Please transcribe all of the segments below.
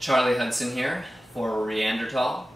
Charlie Hudson here for Reanderthal.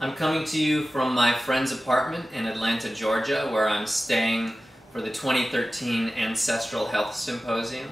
I'm coming to you from my friend's apartment in Atlanta, Georgia, where I'm staying for the 2013 Ancestral Health Symposium.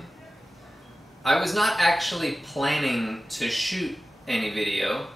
I was not actually planning to shoot any video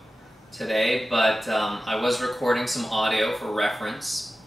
today, but um, I was recording some audio for reference.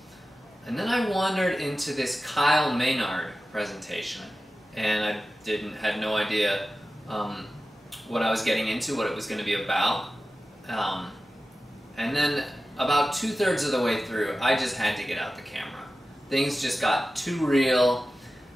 And then I wandered into this Kyle Maynard presentation, and I didn't had no idea um, what I was getting into, what it was going to be about. Um, and then about two thirds of the way through, I just had to get out the camera. Things just got too real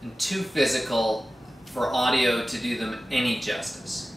and too physical for audio to do them any justice.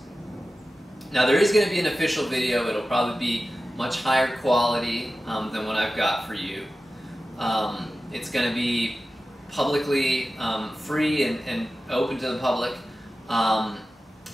Now there is going to be an official video. It'll probably be much higher quality um, than what I've got for you. Um, it's going to be publicly um, free and, and, open to the public.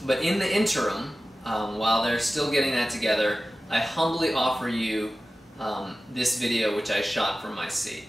But in the interim, um, while they're still getting that together, I humbly offer you um, this video which I shot from my seat.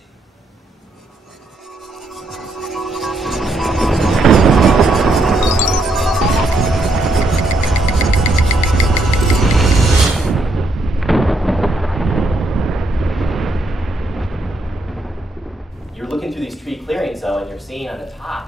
You're looking through these tree clearings though, and you're seeing on the top,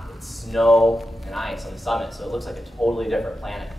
and ice on the summit, so it looks like a totally different planet.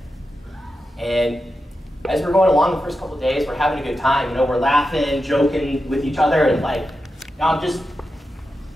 And as we're going along the first couple days, we're having a good time. You know, we're laughing, joking with each other, and like, you know, I'm just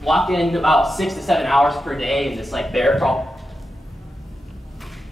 walking about six to seven hours per day in this like bear crawl.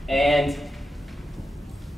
And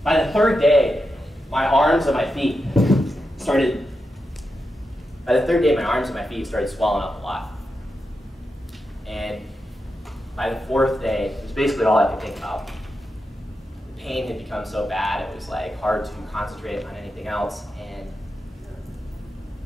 by the third day, my arms and my feet started, by the third day, my arms and my feet started swelling up a lot. And by the fourth day, it was basically all I could think about The pain had become so bad, it was like hard to concentrate on anything else. And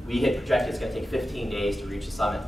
we had projected it's going to take 15 days to reach the summit.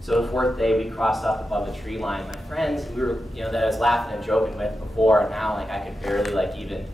So the fourth day, we crossed up above the tree line. My friends, we were, you know, that I was laughing and joking with before, and now like I could barely like even,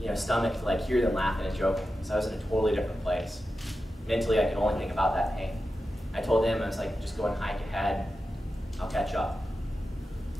you know, stomach to like hear them laughing and joking. So I was in a totally different place. Mentally, I could only think about that pain. I told him, I was like, just go and hike ahead. I'll catch up.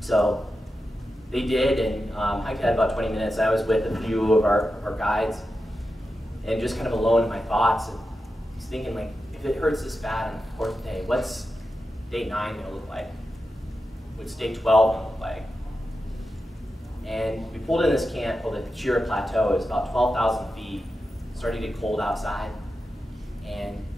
So they did, and um, I had about 20 minutes. I was with a few of our, our guides, and just kind of alone in my thoughts, and was thinking, like, if it hurts this bad on the fourth day, what's day nine gonna look like? What's day 12 gonna look like? And we pulled in this camp called the Shira Plateau. It's about 12,000 feet. starting to get cold outside, and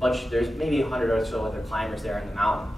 bunch. There's maybe 100 or so other climbers there in the mountain.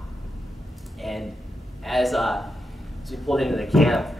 And as uh, so we pulled into the camp.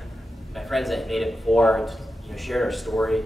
My friends that had made it before, you know, shared our story,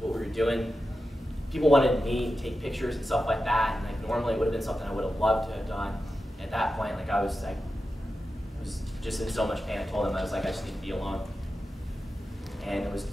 what we were doing. People wanted me to take pictures and stuff like that, and like normally it would have been something I would have loved to have done. At that point, like I was like, was just in so much pain. I told them I was like, I just need to be alone, and it was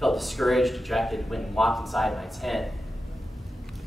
felt discouraged, dejected. Went and walked inside my tent,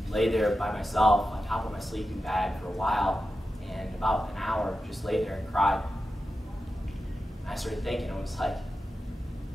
lay there by myself on top of my sleeping bag for a while, and about an hour just lay there and cried. I started thinking, I was like,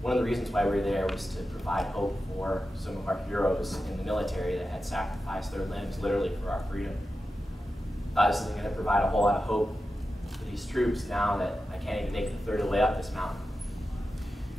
one of the reasons why we were there was to provide hope for some of our heroes in the military that had sacrificed their limbs literally for our freedom. I thought this isn't going to provide a whole lot of hope for these troops now that I can't even make a third of the way up this mountain.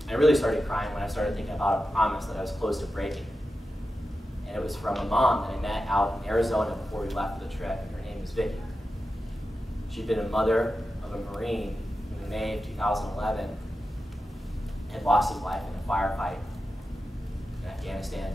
I really started crying when I started thinking about a promise that I was close to breaking. And it was from a mom that I met out in Arizona before we left for the trip, and her name is Vicki. She'd been a mother of a Marine in May of 2011 had lost his life in a firefight in Afghanistan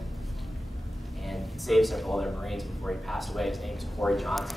and saved several other Marines before he passed away. His name is Corey Johnson.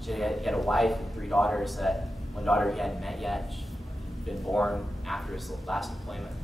She had, he had a wife and three daughters that one daughter he hadn't met yet. She'd been born after his last deployment.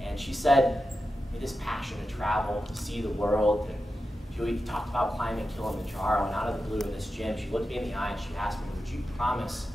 And she said, He had this passion to travel, to see the world, she talked about climbing Kilimanjaro, and out of the blue in this gym, she looked me in the eye and she asked me, would you promise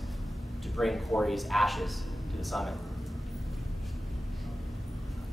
to bring Corey's ashes to the summit.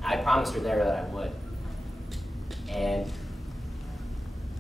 I promised her there that I would. And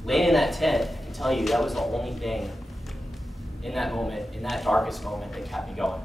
laying in that tent, I can tell you that was the only thing in that moment, in that darkest moment, that kept me going.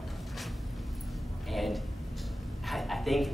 And I, I think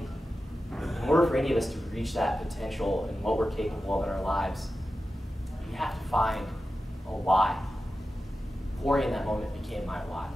in order for any of us to reach that potential and what we're capable of in our lives, we have to find a why. Corey in that moment became my why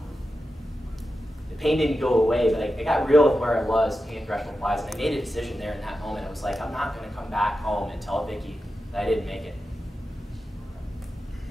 the pain didn't go away, but I, I got real with where I was pain threshold wise, and I made a decision there in that moment. I was like, I'm not going to come back home and tell Vicky that I didn't make it.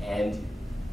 And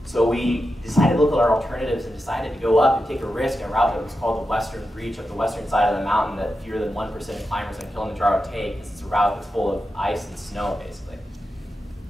so we decided to look at our alternatives and decided to go up and take a risk, a route that was called the Western Breach of the western side of the mountain that fewer than 1% of climbers on Kilimanjaro take because it's a route that's full of ice and snow, basically.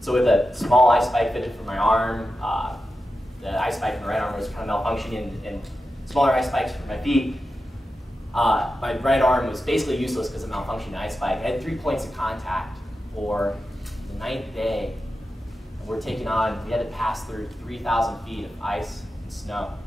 So with a small ice spike fitted for my arm, uh, the ice spike in the right arm was kind of malfunctioning and, and smaller ice spikes for my feet. Uh, my right arm was basically useless because of malfunctioning ice spike. I had three points of contact for the ninth day. And we're taking on, we had to pass through 3,000 feet of ice and snow.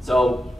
So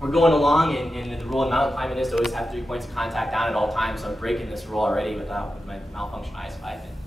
we're going along, and, and the rule in mountain climbing is to always have three points of contact down at all times. So I'm breaking this rule already with my malfunction ice spike. And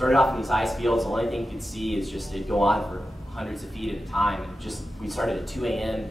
started off in these ice fields. The only thing you could see is just it'd go on for hundreds of feet at a time. And just we started at 2 a.m.,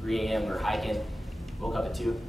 3 a.m. We are hiking. Woke up at 2.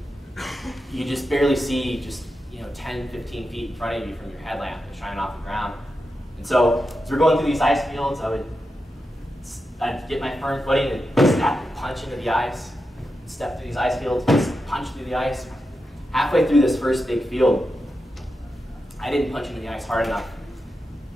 You just barely see just you know 10, 15 feet in front of you from your headlamp that's shining off the ground. And so as we're going through these ice fields, I would I'd get my firm footing and snap punch into the ice, step through these ice fields, punch through the ice. Halfway through this first big field, I didn't punch into the ice hard enough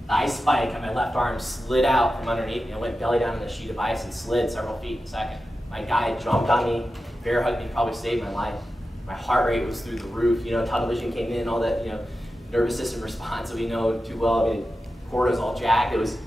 the ice spike on my left arm slid out from underneath me. and went belly down in the sheet of ice and slid several feet in a second. My guy jumped on me, bear hugged me, probably saved my life. My heart rate was through the roof. You know, tunnel vision came in, all that, you know, nervous system response that we know too well. I mean, cortisol jacked. It was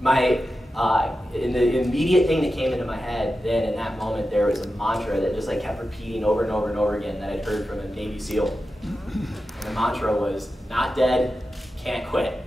my, uh, in the immediate thing that came into my head then in that moment, there was a mantra that just like kept repeating over and over and over again that I'd heard from a Navy SEAL. And the mantra was, not dead, can't quit.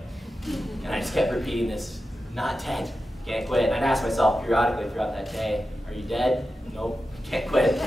And I just kept repeating this, not dead, can't quit. And I'd ask myself periodically throughout that day, are you dead? Nope, can't quit.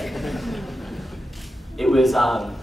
it was, um,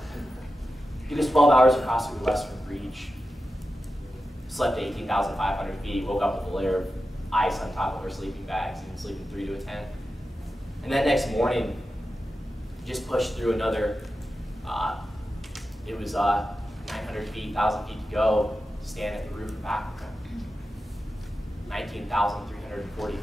it was 12 hours across the Western Breach. Slept 18,500 feet, woke up with a layer of ice on top of our sleeping bags, and sleeping three to a tent. And that next morning, just pushed through another, uh, it was uh, 900 feet, 1,000 feet to go, stand at the roof of Africa. 19,340 feet.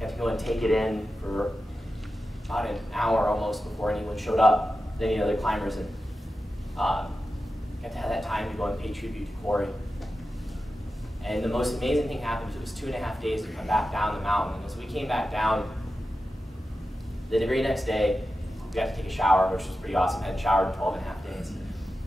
You have to go and take it in for about an hour almost before anyone showed up, any other climbers, and um, got to have that time to go and pay tribute to Corey. And the most amazing thing happened it was two and a half days to come back down the mountain. And as we came back down, the very next day, we got to take a shower, which was pretty awesome. I hadn't showered in 12 and a half days.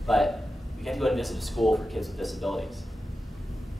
But we got to go and visit a school for kids with disabilities.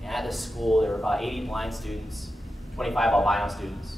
And at this school, there were about 80 blind students, 25 albino students.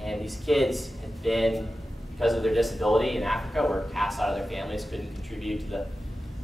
And these kids had been, because of their disability in Africa, were cast out of their families, couldn't contribute to the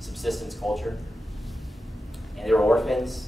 subsistence culture. And they were orphans,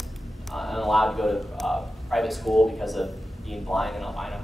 uh, unallowed to go to uh, private school because of being blind and albino.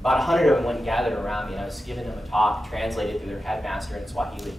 About 100 of them went and gathered around me, and I was giving them a talk translated through their headmaster in Swahili.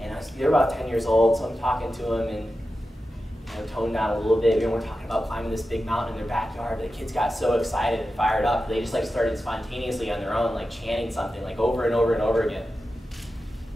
And I was, they're about 10 years old, so I'm talking to them and you know, toned down a little bit. And we're talking about climbing this big mountain in their backyard. The kids got so excited and fired up, they just like started spontaneously on their own, like chanting something like over and over and over again.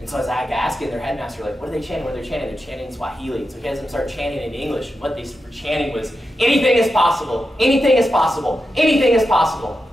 And so I was like asking their headmaster, like, what are they chanting? What are they chanting? They're chanting Swahili. So he has them start chanting in English. And what they were chanting was, anything is possible, anything is possible, anything is possible.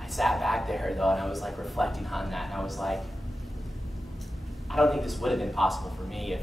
I sat back there though, and I was like reflecting on that, and I was like, don't think this would have been possible for me if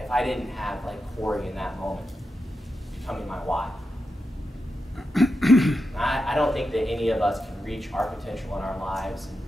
if I didn't have like Corey in that moment becoming my wife. I, I don't think that any of us can reach our potential in our lives and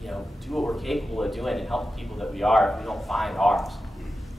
you know do what we're capable of doing and help the people that we are if we don't find ours.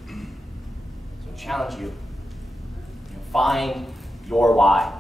So I challenge you, you know, find your why.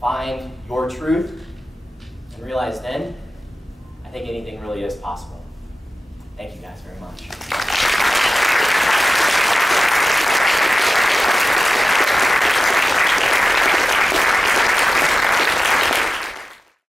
Find your truth and realize then think anything really is possible. Thank you guys very much.